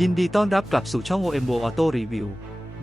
ยินดีต้อนรับกลับสู่ช่อง OM World Auto Review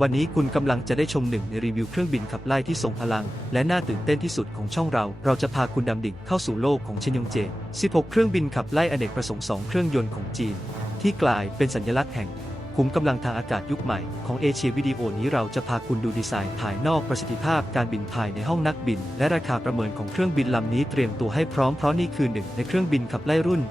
วันนี้คุณกำลังจะได้ชมหนึ่งในรีวิวเครื่องบินขับไล่ที่ทรงพลัง และน่าตื่นเต้นที่สุดของช่องเรา เราจะพาคุณดำดิ่งเข้าสู่โลกของเชนยงเจ 16 เครื่องบินขับไล่อเนกประสงค์ 2 เครื่องยนต์ของจีน ที่กลายเป็นสัญลักษณ์แห่งขุมกำลังทางอากาศยุคใหม่ของเอเชียวิดีโอนี้เราจะพาคุณดูดีไซน์ภายนอกประสิทธิภาพการบินภายในห้องนักบิน และราคาประเมินของเครื่องบินลำนี้เตรียมตัวให้พร้อมเพราะนี่คือหนึ่งในเครื่องบินขับไล่รุ่น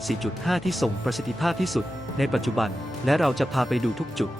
4.5 ที่ส่งประสิทธิภาพที่สุด ในปัจจุบันและเราจะพาไปดูทุกจุด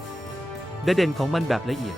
เด่นของมันแบบละเอียด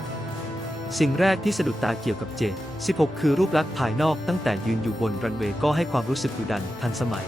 สิ่งแรกที่สะดุดตาเกี่ยวกับเจ16 คือรูปลักษณ์ภายนอกตั้งแต่ยืนอยู่บนรันเวย์ก็ให้ความรู้สึกดุดันทันสมัย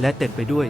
และเต็มไปด้วย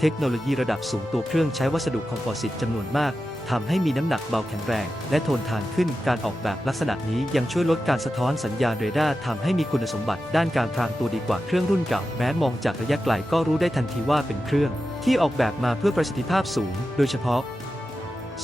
เทคโนโลยีระดับสูงตัวเครื่องใช้วัสดุคอมโพสิตจำนวนมาก ทำให้มีน้ำหนักเบาแข็งแรง และทนทานขึ้น การออกแบบลักษณะนี้ยังช่วยลดการสะท้อนสัญญาณเรดาร์ทำให้มีคุณสมบัติด้านการพรางตัวดีกว่าเครื่องรุ่นเก่า แม้มองจากระยะไกลก็รู้ได้ทันทีว่าเป็นเครื่อง ที่ออกแบบมาเพื่อประสิทธิภาพสูง โดยเฉพาะ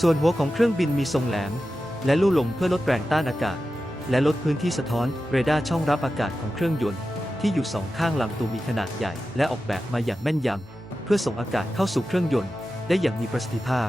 ส่วนหัวของเครื่องบินมีทรงแหลม และลู่ลมเพื่อลดแรงต้านอากาศ และลดพื้นที่สะท้อนเรดาร์ช่องรับอากาศของเครื่องยนต์ ที่อยู่สองข้างลำตัวมีขนาดใหญ่ และออกแบบมาอย่างแม่นยำเพื่อส่งอากาศเข้าสู่เครื่องยนต์ ได้อย่างมีประสิทธิภาพ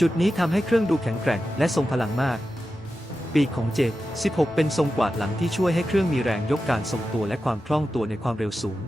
จุดนี้ทำให้เครื่องดูแข็งแกร่งและทรงพลังมาก ปีกของเจ16 เป็นทรงกวาดหลังที่ช่วยให้เครื่องมีแรงยกการทรงตัวและความคล่องตัวในความเร็วสูง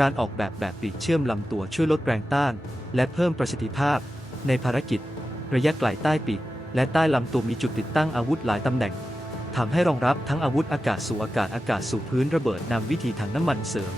การออกแบบแบบปีกเชื่อมลำตัวช่วยลดแรงต้าน และเพิ่มประสิทธิภาพ ในภารกิจ ระยะไกลใต้ปีก และใต้ลำตัวมีจุดติดตั้งอาวุธหลายตำแหน่งทำให้รองรับทั้งอาวุธอากาศสู่อากาศอากาศสู่พื้นระเบิดนำวิธีถังน้ำมันเสริม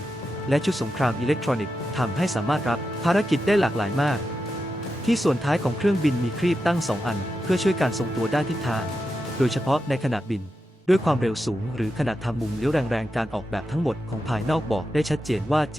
และชุดสงครามอิเล็กทรอนิกส์ทำให้สามารถรับภารกิจได้หลากหลายมาก ที่ส่วนท้ายของเครื่องบินมีครีบตั้ง 2 อัน เพื่อช่วยการทรงตัวด้านทิศทาง โดยเฉพาะในขณะบิน ด้วยความเร็วสูง หรือขนาดทำมุมเลี้ยวแรงๆ การออกแบบทั้งหมดของภายนอกบอกได้ชัดเจนว่า J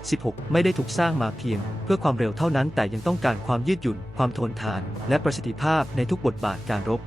16 ไม่ได้ถูกสร้างมาเพียง เพื่อความเร็วเท่านั้นแต่ยังต้องการความยืดหยุ่น ความทนทาน และประสิทธิภาพในทุกบทบาทการรบ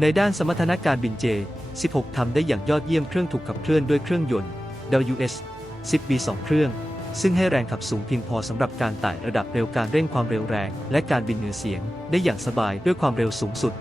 ในด้านสมรรถนะการบิน J 16ทำได้อย่างยอดเยี่ยมเครื่องถูกขับเคลื่อนด้วยเครื่องยนต์ WS 10 B 2 เครื่อง ซึ่งให้แรงขับสูงเพียงพอสำหรับการไต่ระดับเร็วการเร่งความเร็วแรง และการบินเหนือเสียง ได้อย่างสบายด้วยความเร็วสูงสุด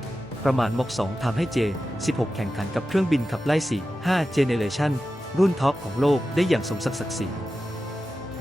ประมาณมก 2ทำให้ J 16 แข่งขันกับเครื่องบินขับไล่ 4 5 Generation รุ่นท็อปของโลกได้อย่างสมศักดิ์ศรี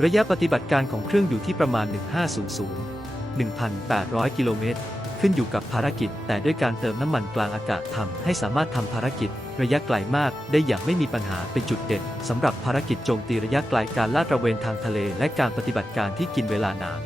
ระยะปฏิบัติการของเครื่องอยู่ที่ประมาณ 1500 1,800 กิโลเมตร ขึ้นอยู่กับภารกิจ แต่ด้วยการเติมน้ำมันกลางอากาศทำให้สามารถทำภารกิจ ระยะไกลมากได้อย่างไม่มีปัญหาเป็นจุดเด่นสำหรับภารกิจโจมตีระยะไกลการลาดตระเวนทางทะเล และการปฏิบัติการที่กินเวลานาน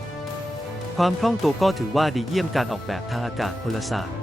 ความคล่องตัวก็ถือว่าดีเยี่ยมการออกแบบทางอากาศพลศาสตร์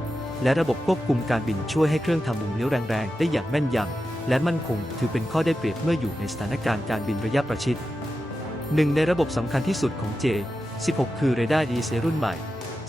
และระบบควบคุมการบินช่วยให้เครื่องทำมุมเลี้ยวแรงๆได้อย่างแม่นยำและมั่นคง ถือเป็นข้อได้เปรียบเมื่ออยู่ในสถานการณ์การบินระยะประชิดหนึ่งในระบบสำคัญที่สุดของ J 16 คือเรดาร์ EC รุ่นใหม่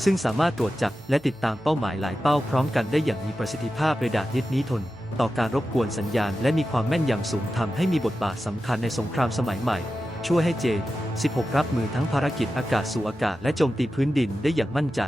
ซึ่งสามารถตรวจจับและติดตามเป้าหมายหลายเป้าพร้อมกันได้อย่างมีประสิทธิภาพเรดาร์นิดนี้ทน ต่อการรบกวนสัญญาณ และมีความแม่นยำสูงทำให้มีบทบาทสำคัญในสงครามสมัยใหม่ ช่วยให้ J 16 รับมือทั้งภารกิจอากาศสู่อากาศและโจมตีพื้นดินได้อย่างมั่นใจ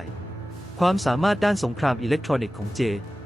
ความสามารถด้านสงครามอิเล็กทรอนิกส์ของ J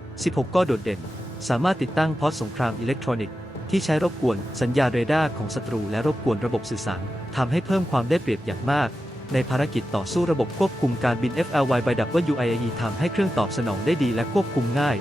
16 ก็โดดเด่น สามารถติดตั้งพอร์ตสงครามอิเล็กทรอนิกส์ที่ใช้รบกวนสัญญาเรดาร์ของศัตรูและรบกวนระบบสื่อสารทำให้เพิ่มความได้เปรียบอย่างมาก ในภารกิจต่อสู้ระบบควบคุมการบิน FLY by WIAE ทำให้เครื่องตอบสนองได้ดีและควบคุมง่าย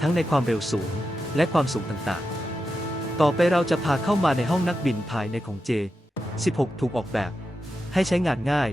ทั้งในความเร็วสูง และความสูงต่างๆ ต่อไปเราจะพาเข้ามาในห้องนักบินภายในของ J 16 ถูกออกแบบ ให้ใช้งานง่าย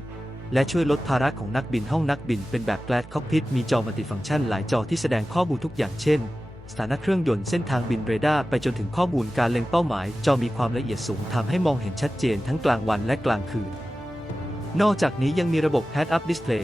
และช่วยลดภาระของนักบินห้องนักบินเป็นแบบแกลดคอกพิทมีจอมัลติฟังก์ชันหลายจอที่แสดงข้อมูลทุกอย่างเช่น สถานะเครื่องยนต์เส้นทางบินเรดาร์ไปจนถึงข้อมูลการเล็งเป้าหมาย จอมีความละเอียดสูงทำให้มองเห็นชัดเจนทั้งกลางวันและกลางคืน นอกจากนี้ยังมีระบบ Head-Up Display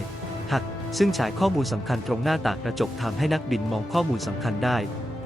หักซึ่งฉายข้อมูลสำคัญตรงหน้าต่างกระจกทำให้นักบินมองข้อมูลสำคัญได้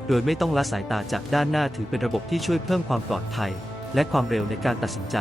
โดยไม่ต้องละสายตาจากด้านหน้าถือเป็นระบบที่ช่วยเพิ่มความปลอดภัย และความเร็วในการตัดสินใจ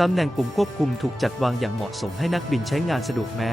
ตำแหน่งปุ่มควบคุมถูกจัดวางอย่างเหมาะสมให้นักบินใช้งานสะดวกแม้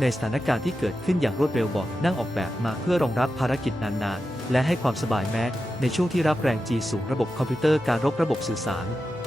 ในสถานการณ์ที่เกิดขึ้นอย่างรวดเร็วบอกนั่งออกแบบมาเพื่อรองรับภารกิจนานๆ และให้ความสบายแม้ ในช่วงที่รับแรงจีสูงระบบคอมพิวเตอร์การรบระบบสื่อสาร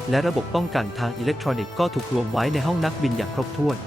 และระบบป้องกันทางอิเล็กทรอนิกส์ก็ถูกรวมไว้ในห้องนักบินอย่างครบถ้วน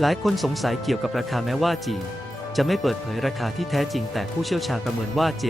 หลายคนสงสัยเกี่ยวกับราคาแม้ว่าจีนจะไม่เปิดเผยราคาที่แท้จริงแต่ผู้เชี่ยวชาญประเมินว่า J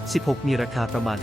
16 มีราคาประมาณ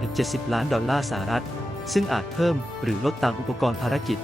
50-70 ล้านดอลลาร์สหรัฐ ซึ่งอาจเพิ่มหรือลดตามอุปกรณ์ภารกิจ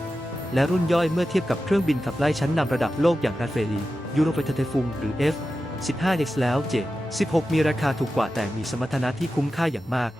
และรุ่นย่อยเมื่อเทียบกับเครื่องบินขับไล่ชั้นนำระดับโลกอย่างราเฟลียูโรเฟเทฟุงหรือ F 15X แล้ว J 16 มีราคาถูกกว่าแต่มีสมรรถนะที่คุ้มค่าอย่างมาก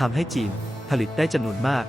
ทำให้จีนผลิตได้จำนวนมาก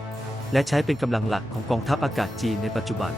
และใช้เป็นกำลังหลักของกองทัพอากาศจีนในปัจจุบัน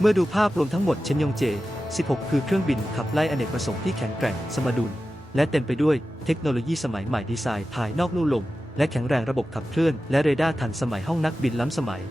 เมื่อดูภาพรวมทั้งหมดเชนยงเจ 16 คือเครื่องบินขับไล่อเนกประสงค์ที่แข็งแกร่งสมดุล และเต็มไปด้วยเทคโนโลยีสมัยใหม่ดีไซน์ภายนอกลู่ลมและแข็งแรงระบบขับเคลื่อน และเรดาร์ทันสมัยห้องนักบินล้ำสมัย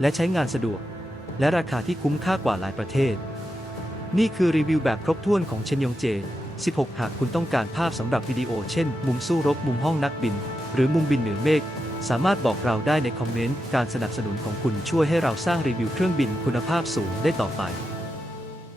และใช้งานสะดวก และราคาที่คุ้มค่ากว่าหลายประเทศ นี่คือรีวิวแบบครบถ้วนของเชนยงเจ 16 หากคุณต้องการภาพสำหรับวิดีโอเช่น มุมสู้รบมุมห้องนักบิน หรือมุมบินเหนือเมฆ สามารถบอกเราได้ในคอมเมนต์ การสนับสนุนของคุณช่วยให้เราสร้างรีวิวเครื่องบินคุณภาพสูงได้ต่อไป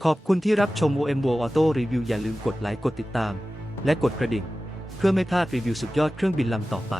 ขอบคุณที่รับชม OM World Auto Review อย่าลืมกดไลค์กดติดตาม และกดกระดิ่ง เพื่อไม่พลาดรีวิวสุดยอดเครื่องบินลำต่อไป